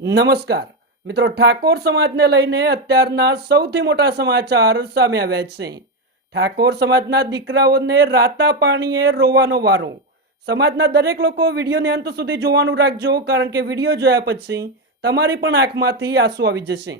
નમસ્કાર. મિત્રો, ઠાકોર સમાજને લઈને અત્યારના સૌથી મોટા સમાચાર સામે આવ્યા છે. ઠાકોર સમાજના દીકરાઓને રાતા પાણીએ રોવાનો વારો. સમાજના દરેક લોકો વિડીયોને અંત સુધી જોવાનું રાખજો, કારણ કે વીડિયો જોયા પછી તમારી પણ આંખમાંથી આંસુ આવી જશે.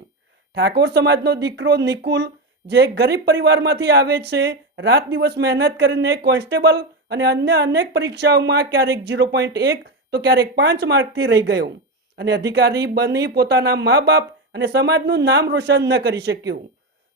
ઠાકોર સમાજનો દીકરો નિકુલ, જે ગરીબ પરિવારમાંથી આવે છે, રાત દિવસ મહેનત કરીને કોન્સ્ટેબલ અને અન્ય અનેક પરીક્ષાઓમાં ક્યારેક ઝીરો પોઈન્ટ એક, તો ક્યારેક પાંચ માર્કથી રહી ગયો. અને અધિકારી બની પોતાના મા બાપ અને સમાજનું નામ રોશન ન કરી શક્યું.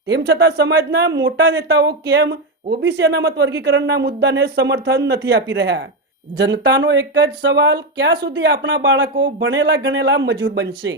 તેમ છતાં સમાજના મોટા નેતાઓ કેમ ઓબીસી અનામત વર્ગીકરણના મુદ્દાને સમર્થન નથી આપી રહ્યા? જનતાનો એક જ સવાલ, ક્યાં સુધી આપણા બાળકો ભણેલા ગણેલા મજૂર બનશે?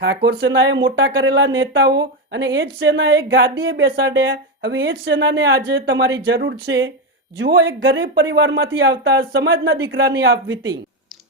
ઠાકોર સેનાએ મોટા કરેલા નેતાઓ અને એ જ સેનાએ ગાદીએ બેસાડ્યા. હવે એ જ સેનાને આજે તમારી જરૂર છે. જુઓ એક ગરીબ પરિવારમાંથી આવતા સમાજના દીકરાની આપવીતી.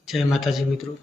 જય માતાજી મિત્રો.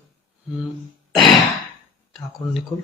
હું ઠાકોર નિકુલ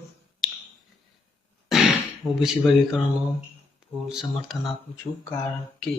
ઓબીસી વર્ગીકરણમાં ફૂલ સમર્થન આપું છું કારણ કે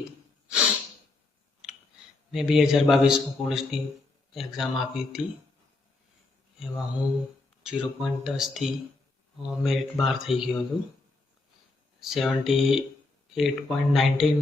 મેં બે હજાર બાવીસમાં પોલીસની એક્ઝામ આપી હતી એમાં હું જીરો પોઈન્ટ દસથી મેરિટ બાર થઈ ગયો હતો seventy eight point nineteen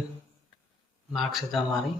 marks હતા મારી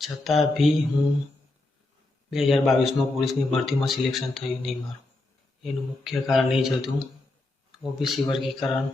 છતાં બી હું બે હજાર બાવીસમાં પોલીસની ભરતીમાં સિલેક્શન થયું નહીં મારું એનું મુખ્ય કારણ એ જ હતું. ઓબીસી વર્ગીકરણ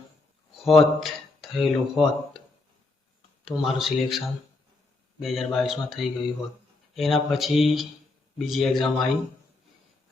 હોત, થયેલું હોત, તો મારું સિલેક્શન બે હજાર બાવીસમાં થઈ ગયું હોત. એના પછી બીજી એક્ઝામ આવી,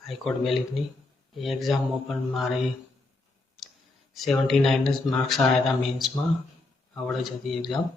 હાઈકોર્ટ બેલીફની. એ એક્ઝામમાં પણ મારે સેવન્ટી નાઇન જ માર્ક્સ આવ્યા હતા મેન્સમાં આવડે જ હતી એક્ઝામ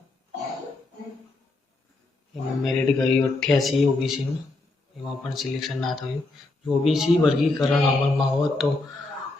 એમાં મેરિટ ગયું અઠ્યાસી ઓબીસીનું. એમાં પણ સિલેક્શન ના થયું. જો ઓબીસી વર્ગીકરણ અમલમાં હોત તો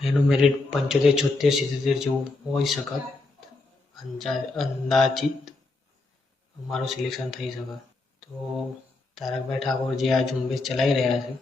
એનું મેરિટ પંચોતેર, છોતેર, સિત્તેર જેવું હોઈ શકત. અંદાજિત મારું સિલેક્શન થઈ શકત. તો તારકભાઈ ઠાકોર જે આ ઝુંબેશ ચલાવી રહ્યા છે,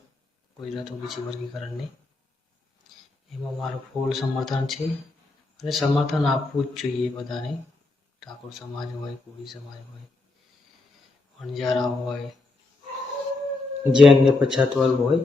ગુજરાત ઓબીસી વર્ગીકરણની, એમાં મારું ફૂલ સમર્થન છે. અને સમર્થન આપવું જ જોઈએ બધાને. ઠાકોર સમાજ હોય, કોળી સમાજ હોય વણજારા હોય જે અન્ય પછાત વર્ગ હોય,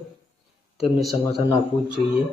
તેમને સમર્થન આપવું જ જોઈએ.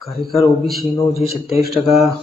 ખરેખર ઓબીસીનો જે સત્યાવીસ ટકા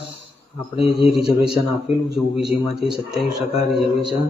આપણે જે રિઝર્વેશન આપેલું છે ઓબીસીમાં જે સત્યાવીસ ટકા રિઝર્વેશન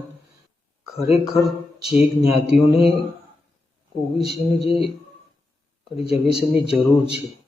ખરેખર જે જ્ઞાતિઓને ઓબીસીની જે રિઝર્વેશનની જરૂર છે,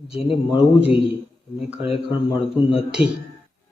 જેને મળવું જોઈએ, એમને ખરેખર મળતું નથી.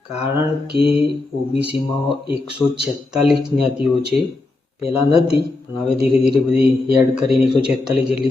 કારણ કે ઓબીસીમાં એકસો છેતાલીસ જ્ઞાતિઓ છે. પહેલાં નથી, પણ હવે ધીરે ધીરે બધી એડ કરીને એકસો છેતાલીસ જેટલી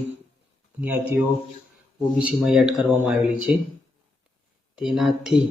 જ્ઞાતિઓ ઓબીસીમાં એડ કરવામાં આવેલી છે. તેનાથી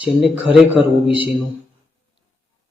જેમને ખરેખર ઓબીસીનું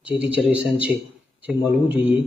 જે રિઝર્વેશન છે, જે મળવું જોઈએ,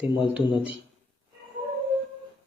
તે મળતું નથી.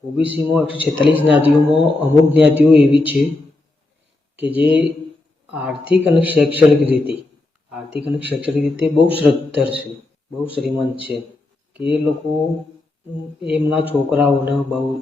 ઓબીસીમાં એકસો છેતાલીસ જ્ઞાતિઓમાં અમુક જ્ઞાતિઓ એવી છે કે જે આર્થિક અને શૈક્ષણિક રીતે, આર્થિક અને શૈક્ષણિક રીતે બહુ શ્રદ્ધર છે. બહુ શ્રીમંત છે. કે એ લોકો એમના છોકરાઓને બહુ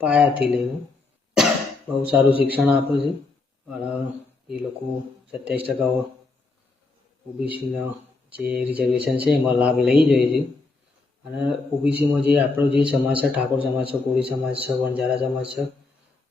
પાયાથી લઈને બહુ સારું શિક્ષણ આપે છે. અને એ લોકો સત્યાવીસ ટકા ઓબીસીના જે રિઝર્વેશન છે, એમાં લાભ લઈ જોઈએ છે. અને ઓબીસીમાં જે આપણો જે સમાજ છે, ઠાકોર સમાજ છે, કોળી સમાજ છે વણજારા સમાજ છે,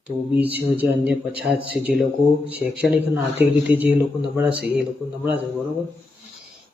તો બીજ જે અન્ય પછાત છે જે લોકો શૈક્ષણિક અને આર્થિક રીતે જે લોકો નબળા છે, એ લોકો નબળા છે, બરાબર?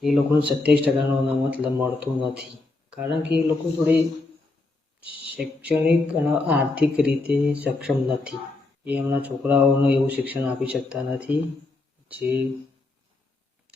એ લોકોને સત્યાવીસ ટકાનો મતલબ મળતો નથી. કારણ કે એ લોકો જોડે શૈક્ષણિક અને આર્થિક રીતે સક્ષમ નથી. એ એમના છોકરાઓને એવું શિક્ષણ આપી શકતા નથી, જે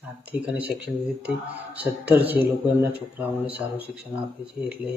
આર્થિક અને શૈક્ષણિક રીતે સત્તર છે. એ લોકો એમના છોકરાઓને સારું શિક્ષણ આપે છે, એટલે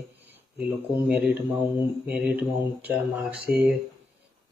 એ લોકો મેરિટમાં મેરિટમાં ઊંચા માર્ક્સે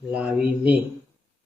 લાવીને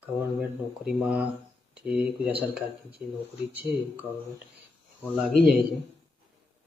ગવર્મેન્ટ નોકરીમાં જે ગુજરાત સરકારની જે નોકરી છે ગવર્મેન્ટ લાગી જાય છે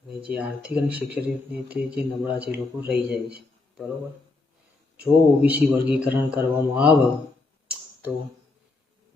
અને જે આર્થિક અને શૈક્ષણિક રીતે જે નબળા છે એ લોકો રહી જાય છે. બરાબર? જો ઓબીસી વર્ગીકરણ કરવામાં આવે તો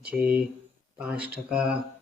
જે પાંચ ટકા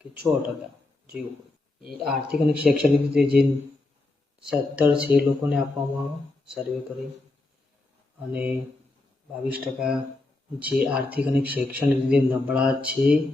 કે છ ટકા જે હોય, એ આર્થિક અને શૈક્ષણિક રીતે જે સત્તર છે એ લોકોને આપવામાં આવે સર્વે કરી અને બાવીસ ટકા જે આર્થિક અને શૈક્ષણિક રીતે નબળા છે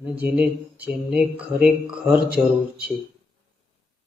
અને જેને, જેમને ખરેખર જરૂર છે,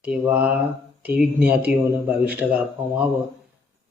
તેવા, તેવી જ્ઞાતિઓને બાવીસ ટકા આપવામાં આવે,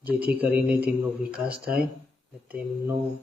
જેથી કરીને તેમનો વિકાસ થાય અને તેમનો,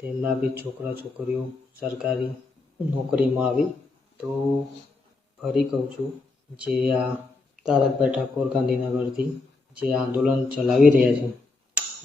તેમના બી છોકરા છોકરીઓ સરકારી નોકરીમાં આવે. તો ફરી કહું છું, જે આ તારકભાઈ ઠાકોર ગાંધીનગરથી જે આંદોલન ચલાવી રહ્યા છે,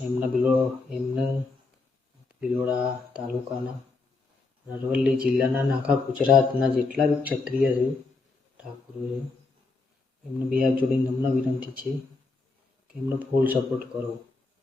એમના બિલો, એમના ભિલોડા તાલુકાના અરવલ્લી જિલ્લાના નાખા ગુજરાતના જેટલા બી ક્ષત્રિય છે, ઠાકોરો છે, એમને બે હાથ જોડી નમ્ન વિનંતી છે કે એમનો ફૂલ સપોર્ટ કરો.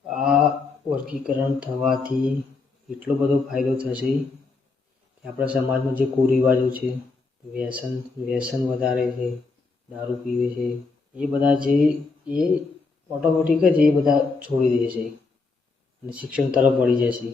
આ વર્ગીકરણ થવાથી એટલો બધો ફાયદો થશે કે આપણા સમાજમાં જે કુરિવાજો છે, વ્યસન વ્યસન વધારે છે, દારૂ પીવે છે, એ બધા જે, એ ઓટોમેટિક જ એ બધા છોડી દેશે અને શિક્ષણ તરફ વળી જશે.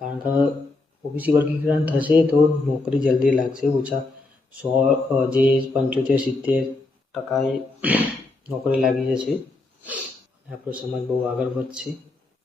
કારણ કે ઓબીસી વર્ગીકરણ થશે તો નોકરી જલ્દી લાગશે ઓછા સો જે પંચોતેર સિત્તેર ટકાએ નોકરી લાગી જશે આપણો સમાજ બહુ આગળ વધશે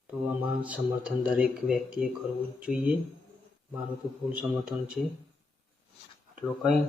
તો આમાં સમર્થન દરેક વ્યક્તિએ કરવું જ જોઈએ મારું તો ફૂલ સમર્થન છે આટલો કંઈ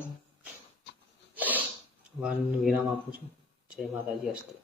વાન વિરામ આપું છું જય માતાજી અસ્તુ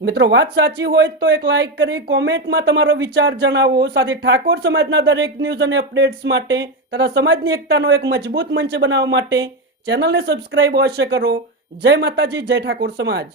મિત્રો, વાત સાચી હોય તો એક લાઇક કરી, કોમેન્ટમાં તમારો વિચાર જણાવો. સાથે ઠાકોર સમાજના દરેક ન્યૂઝ અને અપડેટ્સ માટે, તથા સમાજની એકતાનો એક મજબૂત મંચ બનાવવા માટે ચેનલને સબસ્ક્રાઇબ અવશ્ય કરો. જય માતાજી, જય ઠાકોર સમાજ.